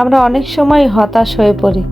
আমরা অনেক সময় হতাশ হয়ে পড়ি।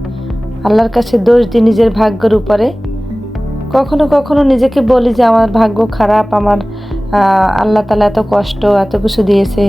আল্লাহর কাছে দোষ দিই নিজের ভাগ্যের উপরে। কখনো কখনো নিজেকে বলি যে, আমার ভাগ্য খারাপ, আমার আল্লাহ তালা এত কষ্ট, এত কিছু দিয়েছে।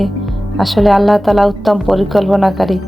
আসলে আল্লাহ তালা উত্তম পরিকল্পনাকারী।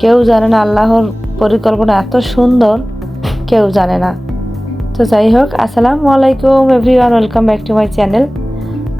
কেউ জানে না আল্লাহর পরিকল্পনা এত সুন্দর, কেউ জানে না। তো যাই হোক, আসসালামু আলাইকুম everyone, welcome back to my channel.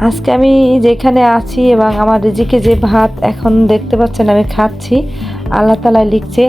আজকে আমি যেখানে আছি এবং আমার রিজিকে যে ভাত এখন দেখতে পাচ্ছেন আমি খাচ্ছি আল্লাহ তালা লিখছে।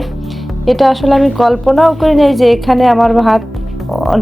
এটা আসলে আমি কল্পনাও করি নাই যে এখানে আমার ভাত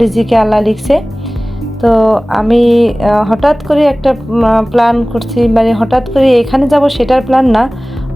রিজিকে আল্লাহ লিখছে। তো আমি হঠাৎ করে একটা প্ল্যান করছি মানে হঠাৎ করে এখানে যাব সেটার প্ল্যান না,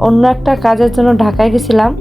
অন্য একটা কাজের জন্য ঢাকায় গেছিলাম।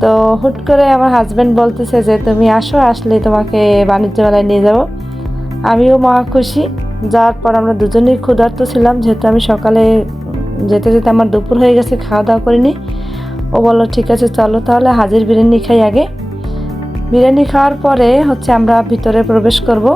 তো হুট করে আমার হাজব্যান্ড বলতেছে যে, তুমি আসো, আসলে তোমাকে বাণিজ্য মেলায় নিয়ে যাব। আমিও মহা খুশি। যাওয়ার পর আমরা দুজনেই ক্ষুধার্ত ছিলাম, যেহেতু আমি সকালে যেতে যেতে আমার দুপুর হয়ে গেছে খাওয়া দাওয়া করিনি। ও বলল, ঠিক আছে, চলো তাহলে হাজির বিরিয়ানি খাই আগে। বিরিয়ানি খাওয়ার পরে হচ্ছে আমরা ভিতরে প্রবেশ করব।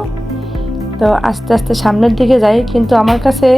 তো আস্তে আস্তে সামনের দিকে যাই, কিন্তু আমার কাছে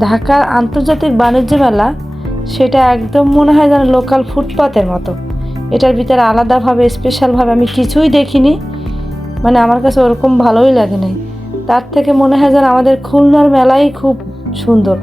ঢাকার আন্তর্জাতিক বাণিজ্য মেলা, সেটা একদম মনে হয় যেন লোকাল ফুটপাতের মতো। এটার ভিতরে আলাদাভাবে স্পেশালভাবে আমি কিছুই দেখিনি। মানে আমার কাছে ওরকম ভালোই লাগে নাই তার থেকে মনে হয় যেন আমাদের খুলনার মেলাই খুব সুন্দর।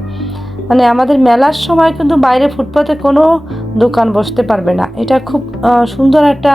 মানে আমাদের মেলার সময় কিন্তু বাইরে ফুটপাতে কোনো দোকান বসতে পারবে না। এটা খুব সুন্দর একটা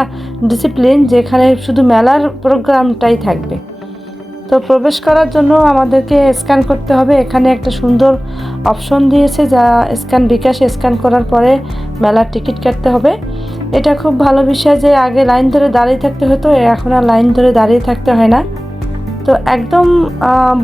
ডিসিপ্লিন যেখানে শুধু মেলার প্রোগ্রামটাই থাকবে। তো প্রবেশ করার জন্য আমাদেরকে স্ক্যান করতে হবে। এখানে একটা সুন্দর অপশন দিয়েছে যা স্ক্যান বিকাশে স্ক্যান করার পরে মেলার টিকিট কাটতে হবে। এটা খুব ভালো বিষয় যে আগে লাইন ধরে দাঁড়িয়ে থাকতে হতো, এখন আর লাইন ধরে দাঁড়িয়ে থাকতে হয় না। তো একদম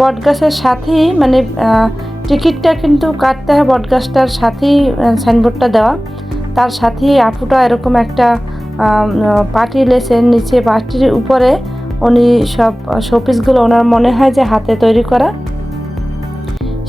বটগাছের সাথেই মানে টিকিটটা কিন্তু কাটতে হয় বটগাছটার সাথেই সাইনবোর্ডটা দেওয়া। তার সাথেই আপুটা এরকম একটা পার্টি লেসের নিচে পার্টির উপরে উনি সব শোপিসগুলো ওনার মনে হয় যে হাতে তৈরি করা।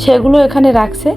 সেগুলো এখানে রাখছে।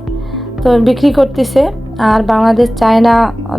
তো বিক্রি করতেছে। আর বাংলাদেশ, চায়না,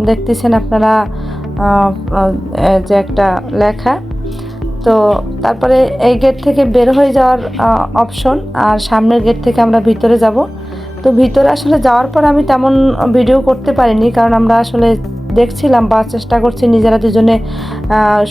দেখতেছেন আপনারা যে একটা লেখা। তো তারপরে এই গেট থেকে বের হয়ে যাওয়ার অপশন আর সামনের গেট থেকে আমরা ভিতরে যাব। তো ভিতরে আসলে যাওয়ার পর আমি তেমন ভিডিও করতে পারিনি, কারণ আমরা আসলে দেখছিলাম বা চেষ্টা করছি নিজেরা দুজনে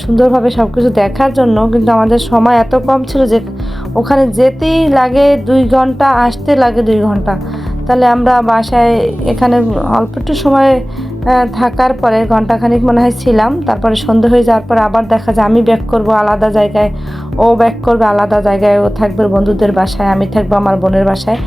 সুন্দরভাবে সব কিছু দেখার জন্য, কিন্তু আমাদের সময় এত কম ছিল যে ওখানে যেতেই লাগে দুই ঘণ্টা, আসতে লাগে দুই ঘণ্টা। তাহলে আমরা বাসায় এখানে অল্প একটু সময় থাকার পরে ঘন্টাখানিক মনে হয় ছিলাম। তারপরে সন্ধে হয়ে যাওয়ার পর আবার দেখা যায় আমি ব্যাক করব আলাদা জায়গায়। ও ব্যাক করবে আলাদা জায়গায়, ও থাকবে বন্ধুদের বাসায়, আমি থাকব আমার বোনের বাসায়।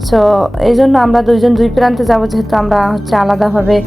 সো এই জন্য আমরা দুইজন দুই প্রান্তে যাব, যেহেতু আমরা হচ্ছে আলাদাভাবে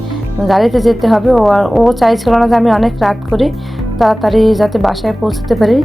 গাড়িতে যেতে হবে। ও আর- ও চাইছিল না যে আমি অনেক রাত করি, তাড়াতাড়ি যাতে বাসায় পৌঁছতে পারি।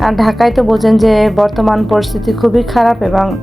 আর ঢাকায় তো বোঝেন যে বর্তমান পরিস্থিতি খুবই খারাপ এবং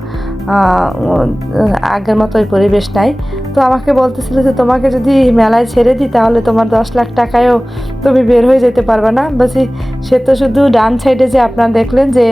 আগের মতো ওই পরিবেশ নাই। তো আমাকে বলতেছিল যে, তোমাকে যদি মেলায় ছেড়ে দিই, তাহলে তোমার দশ লাখ টাকায়ও তুমি বের হয়ে যেতে পারবে না। বলছি, সে তো শুধু ডান সাইডে যে আপনারা দেখলেন যে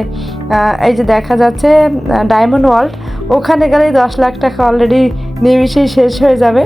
এই যে দেখা যাচ্ছে ডায়মন্ড ওয়ার্ল্ড, ওখানে গেলেই দশ লাখ টাকা অলরেডি নিমিশেই শেষ হয়ে যাবে।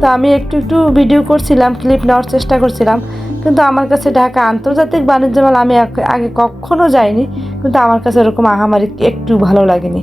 তো আমি একটু একটু ভিডিও করছিলাম ক্লিপ নেওয়ার চেষ্টা করছিলাম। কিন্তু আমার কাছে ঢাকা আন্তর্জাতিক বাণিজ্য মেলা, আমি আগে কখনো যাইনি। কিন্তু আমার কাছে ওরকম আহামারি একটু ভালো লাগেনি।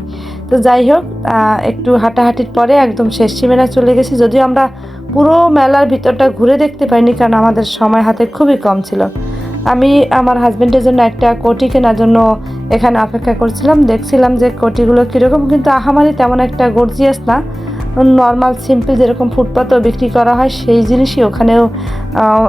তো যাই হোক একটু হাঁটাহাঁটির পরে একদম শেষ সীমানা চলে গেছি। যদিও আমরা পুরো মেলার ভিতরটা ঘুরে দেখতে পাইনি, কারণ আমাদের সময় হাতে খুবই কম ছিল। আমি আমার হাজব্যান্ডের জন্য একটা কোটি কেনার জন্য এখানে অপেক্ষা করছিলাম। দেখছিলাম যে কোটিগুলো কীরকম, কিন্তু আহামারি তেমন একটা গর্জিয়াস না। নর্মাল সিম্পল যেরকম ফুটপাতেও বিক্রি করা হয়, সেই জিনিসই ওখানেও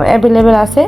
অ্যাভেলেবেল আছে।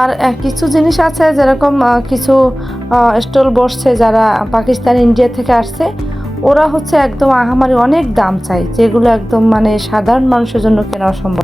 আর কিছু জিনিস আছে যেরকম কিছু স্টল বসছে যারা পাকিস্তান, ইন্ডিয়া থেকে আসছে। ওরা হচ্ছে একদম আহামারি অনেক দাম চাই যেগুলো একদম মানে সাধারণ মানুষের জন্য কেনা অসম্ভব।